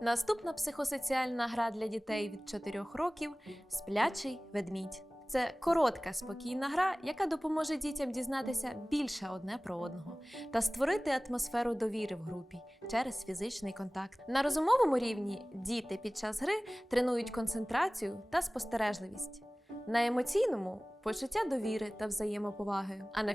Наступна психосоціальна гра для дітей від 4 років сплячий ведмідь. Це коротка, спокійна гра, яка допоможе дітям дізнатися більше одне про одного та створити атмосферу довіри в групі через фізичний контакт. На розумовому рівні діти під час гри тренують концентрацію та спостережливість. На емоційному почуття довіри та взаємоповаги, а на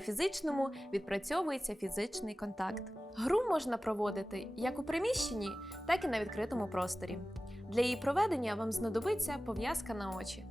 фізичному відпрацьовується фізичний контакт. Гру можна проводити як у приміщенні, так і на відкритому просторі. Для її проведення вам знадобиться пов'язка на очі.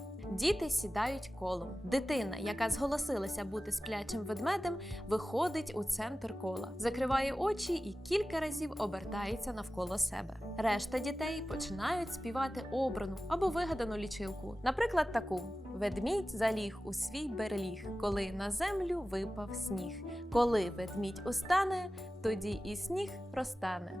Діти сідають колом. Дитина, яка зголосилася бути сплячим ведмедем, виходить у центр кола, закриває очі і кілька разів обертається навколо себе. Решта дітей починають співати обрану або вигадану лічилку, наприклад, таку: ведмідь заліг у свій береліг, коли на землю випав сніг. Коли ведмідь устане, тоді і сніг розтане.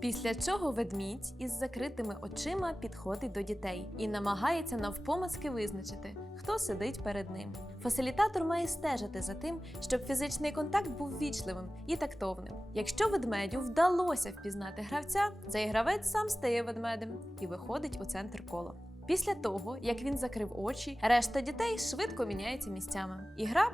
Після чого ведмідь із закритими очима підходить до дітей і намагається навпомацки визначити, хто сидить перед ним. Фасилітатор має стежити за тим, щоб фізичний контакт був вічливим і тактовним. Якщо ведмедю вдалося впізнати гравця, цей гравець сам стає ведмедем і виходить у центр кола. Після того, як він закрив очі, решта дітей швидко міняється місцями, і гра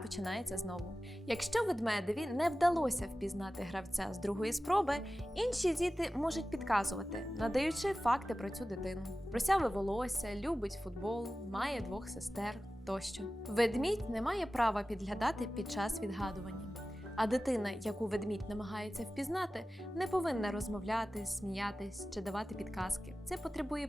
починається знову. Якщо ведмедеві не вдалося впізнати гравця з другої спроби, інші діти можуть підказувати, надаючи факти про цю дитину. Просяве волосся, любить футбол, має двох сестер тощо. Ведмідь не має права підглядати під час відгадування. А дитина, яку ведмідь намагається впізнати, не повинна розмовляти, сміятись чи давати підказки. Це потребує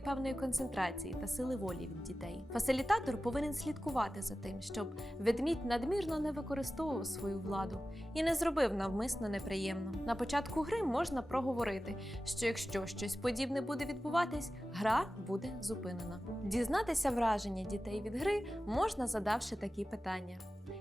певної концентрації та сили волі від дітей. Фасилітатор повинен слідкувати за тим, щоб ведмідь надмірно не використовував свою владу і не зробив навмисно неприємно. На початку гри можна проговорити, що якщо щось подібне буде відбуватись, гра буде зупинена. Дізнатися враження дітей від гри можна задавши такі питання.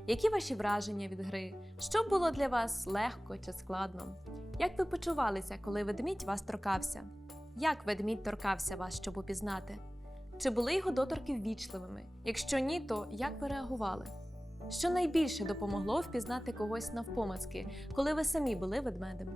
Які ваші враження від гри? Що було для вас легко чи складно? Як ви почувалися, коли ведмідь вас торкався? Як ведмідь торкався вас, щоб упізнати? Чи були його доторки ввічливими? Якщо ні, то як ви реагували? Що найбільше допомогло впізнати когось навпомацки, коли ви самі були ведмедем?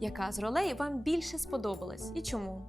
Яка з ролей вам більше сподобалась і чому?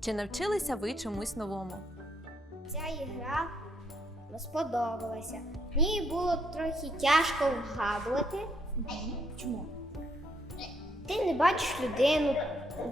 Чи навчилися ви чомусь новому? Ця ігра сподобалася. Мені було трохи тяжко вгадувати. Чому? Ти не бачиш людину,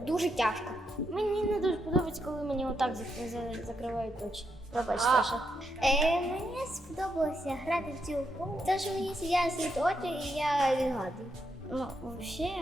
дуже тяжко. Мені не дуже подобається, коли мені отак закривають очі. Пробач, Саша. Е, мені сподобалося грати в цю гру, тому що мені сидять слід очі і я відгадую. Ну, взагалі,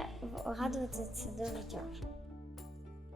вгадувати це дуже тяжко.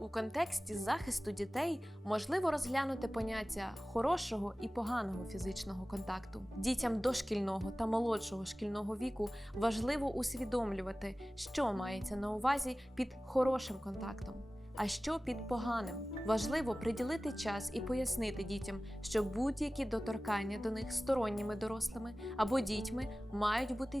У контексті захисту дітей можливо розглянути поняття хорошого і поганого фізичного контакту. Дітям дошкільного та молодшого шкільного віку важливо усвідомлювати, що мається на увазі під хорошим контактом. А що під поганим? Важливо приділити час і пояснити дітям, що будь-які доторкання до них сторонніми дорослими або дітьми мають бути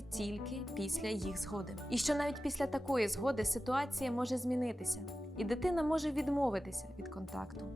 тільки після їх згоди. І що навіть після такої згоди ситуація може змінитися, і дитина може відмовитися від контакту.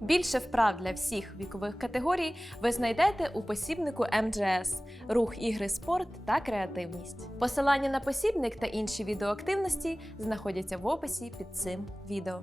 Більше вправ для всіх вікових категорій ви знайдете у посібнику МДС рух, ігри, спорт та креативність. Посилання на посібник та інші відеоактивності знаходяться в описі під цим відео.